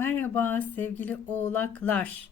Merhaba sevgili oğlaklar.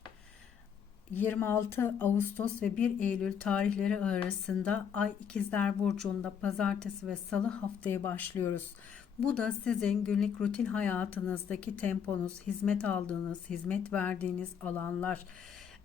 26 Ağustos ve 1 Eylül tarihleri arasında Ay İkizler Burcu'nda pazartesi ve salı haftaya başlıyoruz. Bu da sizin günlük rutin hayatınızdaki temponuz, hizmet aldığınız, hizmet verdiğiniz alanlar,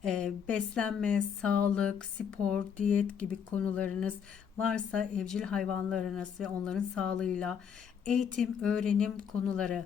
e, beslenme, sağlık, spor, diyet gibi konularınız varsa evcil hayvanlarınız ve onların sağlığıyla eğitim, öğrenim konuları,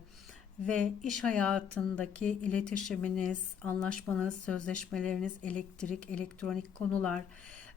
ve iş hayatındaki iletişiminiz, anlaşmanız, sözleşmeleriniz, elektrik, elektronik konular,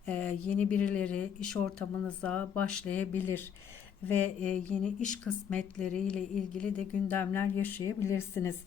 e, yeni birileri iş ortamınıza başlayabilir ve e, yeni iş kısmetleriyle ilgili de gündemler yaşayabilirsiniz.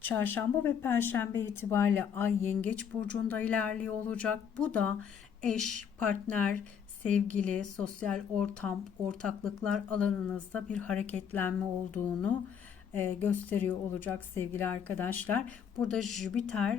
Çarşamba ve Perşembe itibariyle Ay Yengeç burcunda ilerliyor olacak. Bu da eş, partner, sevgili, sosyal ortam, ortaklıklar alanınızda bir hareketlenme olduğunu e, gösteriyor olacak sevgili arkadaşlar. Burada Jüpiter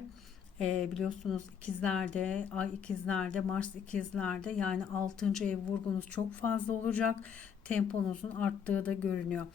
e, biliyorsunuz ikizlerde, ay ikizlerde, Mars ikizlerde yani 6. ev vurgunuz çok fazla olacak. Temponuzun arttığı da görünüyor.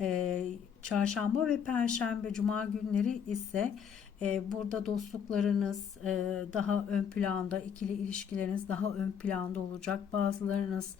E, çarşamba ve perşembe, cuma günleri ise burada dostluklarınız daha ön planda, ikili ilişkileriniz daha ön planda olacak. Bazılarınız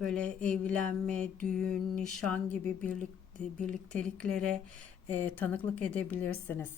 böyle evlenme, düğün, nişan gibi birlik birlikteliklere e, tanıklık edebilirsiniz.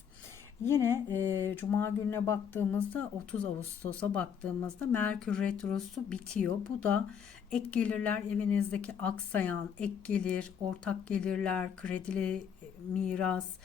Yine e, Cuma gününe baktığımızda 30 Ağustos'a baktığımızda Merkür Retrosu bitiyor. Bu da ek gelirler evinizdeki aksayan ek gelir, ortak gelirler, kredili miras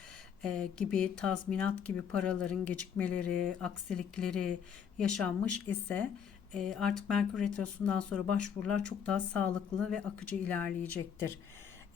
e, gibi tazminat gibi paraların gecikmeleri, aksilikleri yaşanmış ise e, artık Merkür Retrosu'ndan sonra başvurular çok daha sağlıklı ve akıcı ilerleyecektir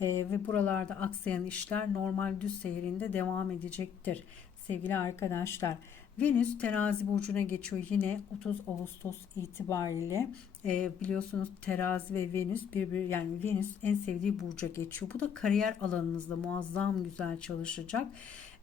e, ve buralarda aksayan işler normal düz seyrinde devam edecektir sevgili arkadaşlar. Venüs terazi burcuna geçiyor yine 30 Ağustos itibariyle e, biliyorsunuz terazi ve Venüs birbir yani Venüs en sevdiği burca geçiyor. Bu da kariyer alanınızda muazzam güzel çalışacak.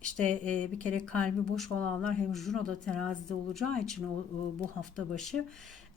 İşte e, bir kere kalbi boş olanlar hem Juno da terazide olacağı için o, o, bu hafta başı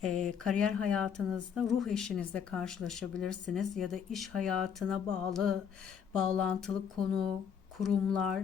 e, kariyer hayatınızda ruh eşinizle karşılaşabilirsiniz ya da iş hayatına bağlı bağlantılı konu, kurumlar,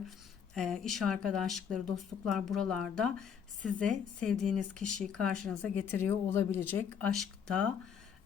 e, iş arkadaşlıkları, dostluklar buralarda size sevdiğiniz kişiyi karşınıza getiriyor olabilecek. Aşkta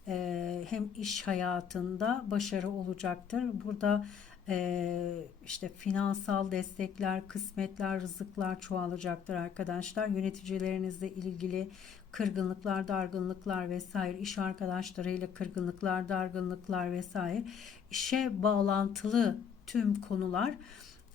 e, hem iş hayatında başarı olacaktır. Burada e, işte finansal destekler, kısmetler, rızıklar çoğalacaktır arkadaşlar. Yöneticilerinizle ilgili kırgınlıklar, dargınlıklar vesaire, iş arkadaşlarıyla kırgınlıklar, dargınlıklar vesaire, işe bağlantılı tüm konular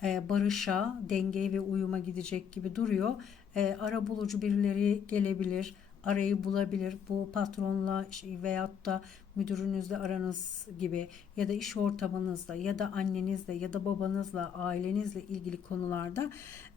e, barışa, dengeye ve uyuma gidecek gibi duruyor. E, ara bulucu birileri gelebilir arayı bulabilir. Bu patronla veyahut da müdürünüzle aranız gibi ya da iş ortamınızla ya da annenizle ya da babanızla ailenizle ilgili konularda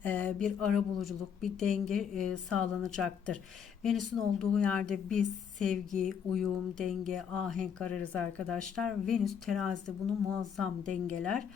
e, bir ara buluculuk bir denge e, sağlanacaktır. Venüs'ün olduğu yerde biz sevgi, uyum, denge, ahenk ararız arkadaşlar. Venüs terazide bunu muazzam dengeler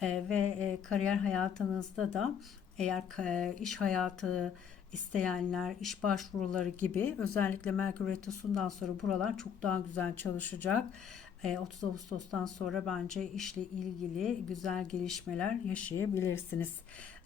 e, ve kariyer hayatınızda da eğer iş hayatı isteyenler, iş başvuruları gibi özellikle Merkür Retrosu'ndan sonra buralar çok daha güzel çalışacak. 30 e, Ağustos'tan sonra bence işle ilgili güzel gelişmeler yaşayabilirsiniz.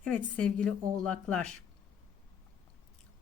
Evet sevgili oğlaklar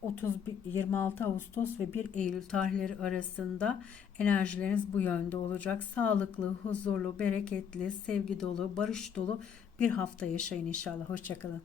30 26 Ağustos ve 1 Eylül tarihleri arasında enerjileriniz bu yönde olacak. Sağlıklı, huzurlu, bereketli, sevgi dolu, barış dolu bir hafta yaşayın inşallah. Hoşçakalın.